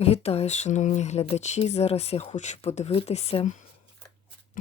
Вітаю, шановні глядачі. Зараз я хочу подивитися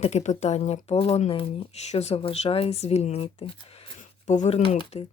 таке питання: полонені, що заважає звільнити, повернути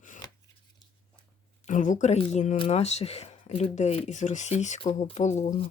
в Україну наших людей із російського полону.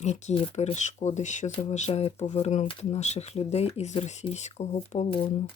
Які є перешкоди, що заважає повернути наших людей із російського полону?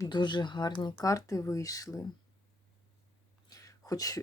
Дуже гарні карти вийшли. Хоч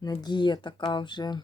надія така вже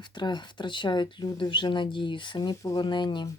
втра- втрачають люди вже надію. Самі полонені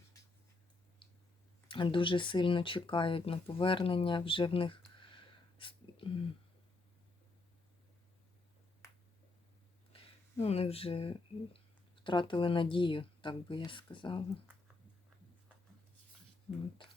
дуже сильно чекають на повернення, вже в них ну, вони вже втратили надію, так би я сказала. От.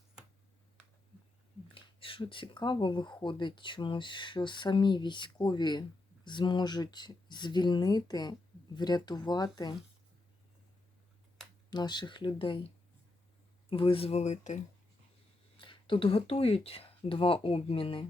Що цікаво виходить чомусь, що самі військові зможуть звільнити, врятувати наших людей, визволити. Тут готують два обміни.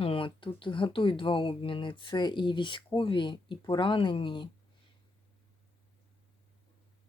От, тут готують два обміни. Це і військові, і поранені.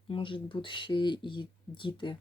Можуть бути ще і діти.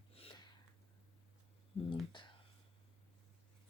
От.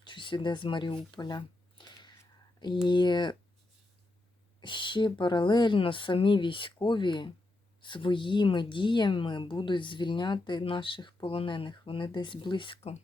Щось іде з Маріуполя. І ще паралельно самі військові своїми діями будуть звільняти наших полонених. Вони десь близько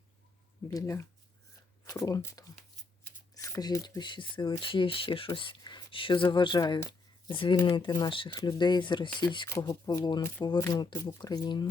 біля фронту. Скажіть вищі сили, чи є ще щось, що заважає звільнити наших людей з російського полону, повернути в Україну,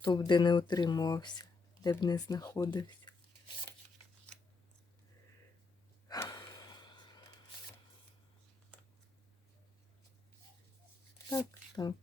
хто б де не утримувався, де б не знаходився. Так, так.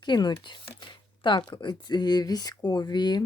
Кинуть. Так, військові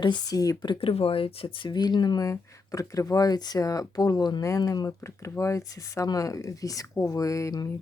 Росії прикриваються цивільними, прикриваються полоненими, прикриваються саме військовими,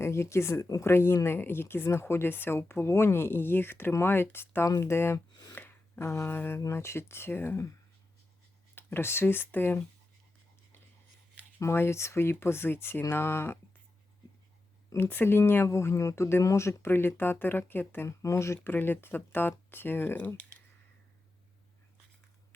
які з України, які знаходяться у полоні, і їх тримають там, де а, значить, е, расисти мають свої позиції. На... Це лінія вогню. Туди можуть прилітати ракети, можуть прилітати е,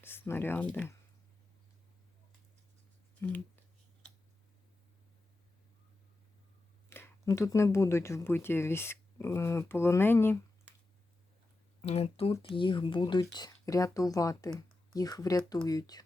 снаряди. Ну, Тут не будуть вбиті військ... е, полонені. Е, Тут їх будуть рятувати, їх врятують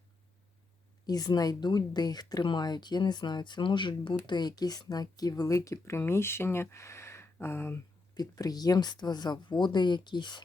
і знайдуть, де їх тримають. Я не знаю, це можуть бути якісь такі великі приміщення, підприємства, заводи якісь.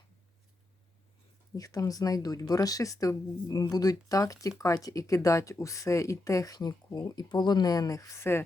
Їх там знайдуть. Бо рашисти будуть так тікати і кидати усе, і техніку, і полонених, все.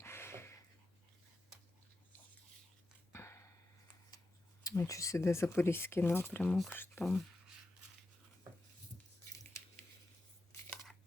Щось іде Запорізький напрямок, що там.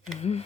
Мгм.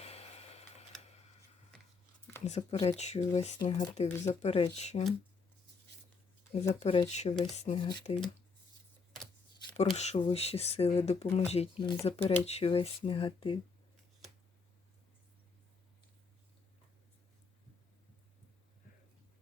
Заперечую весь негатив, заперечую. Заперечую весь негатив. Прошу вищі сили, допоможіть нам, заперечую весь негатив.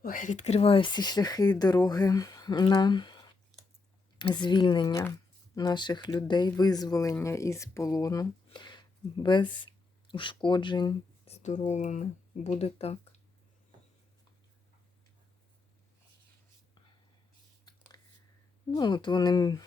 Ой, відкриваю всі шляхи і дороги на звільнення наших людей, визволення із полону, без ушкоджень здоровими. Буде так. Ну, от вони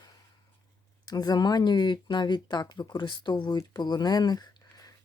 заманюють навіть так, використовують полонених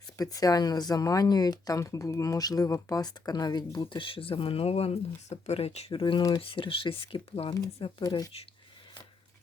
спеціально заманюють. Там можлива пастка навіть бути, що заминована. Заперечую. Руйную всі рашистські плани. Заперечую.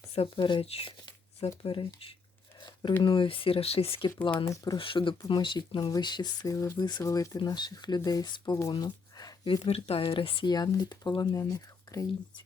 Заперечую. Заперечую. Руйную всі рашистські плани. Прошу, допоможіть нам вищі сили визволити наших людей з полону. Відвертаю росіян від полонених українців.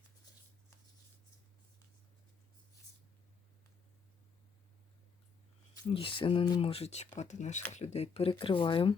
Дійсно, не можуть чіпати наших людей. Перекриваю.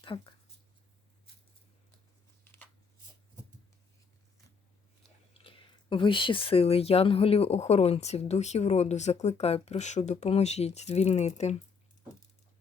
Так. Вищі сили, янголів, охоронців, духів роду, закликаю, прошу, допоможіть звільнити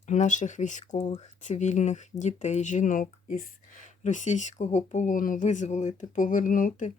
наших військових, цивільних дітей, жінок із російського полону, визволити, повернути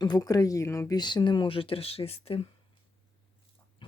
в Україну. Більше не можуть рашисти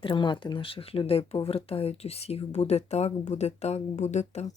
тримати наших людей, повертають усіх. Буде так, буде так, буде так.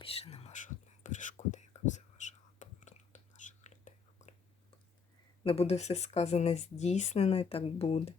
Більше нема жодної перешкоди, яка б заважала повернути наших людей в Україну. Не буде все сказане здійснено і так буде.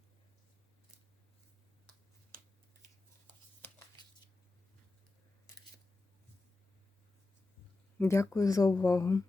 Дякую за увагу.